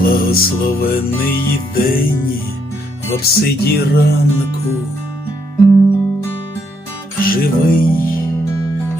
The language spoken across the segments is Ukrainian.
Благословений день в обсиді ранку, живий,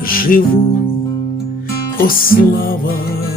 живу, о слава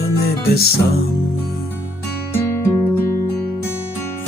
небесам,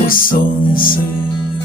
о сонце,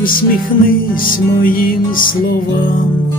усміхнись моїм словам,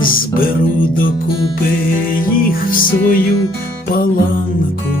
зберу докупи їх в свою паланку.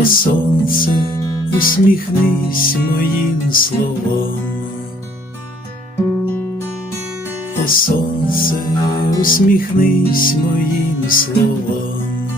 О сонце, усміхнись моїм словам. О сонце, усміхнись моїм словам.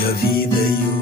Я відаю,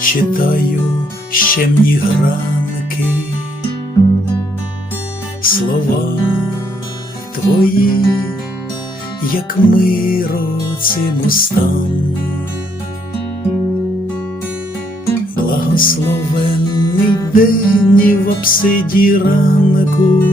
читаю щемні гранки, слова твої, як миро цим устам. Благословенний день і в обсиді ранку,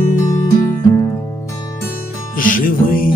живий,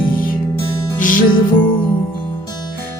живу,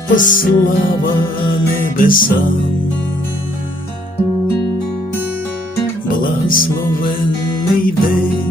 о слава небесам. Благословенний день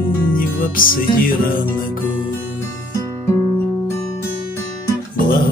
в обсиді ранку.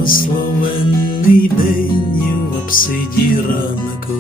Благословенний день в обсиді ранку.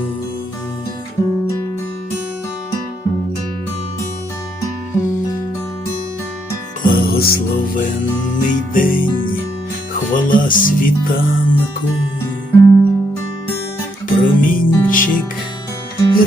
Благословенний день, хвала світанку, промінчик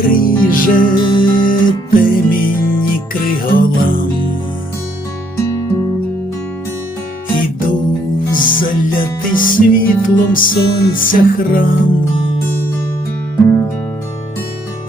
ріже залятий світлом сонця храм,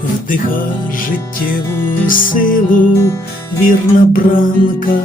вдиха життєву силу, вірна бранка.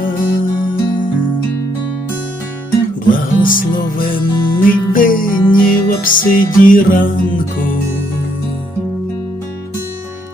Благословенний день в обсиді ранку,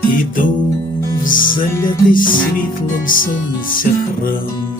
іду в залятий світлом сонця храм.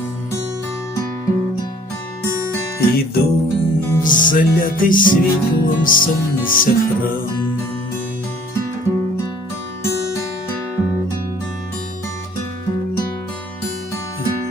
Іду залятий світлом сонця храм.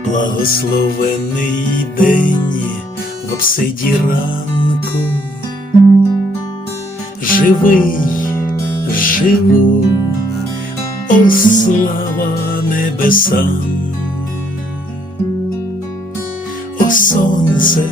Благословений день в обсиді ранку, живий, живу, о слава небесам. О сонце,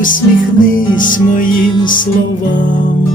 усміхнись моїм словам,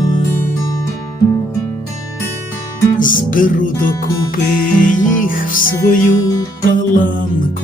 зберу докупи їх в свою паланку.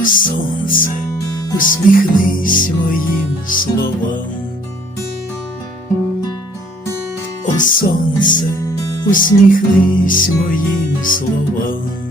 О сонце, усміхнись моїм словам. О сонце, усміхнись моїм словам.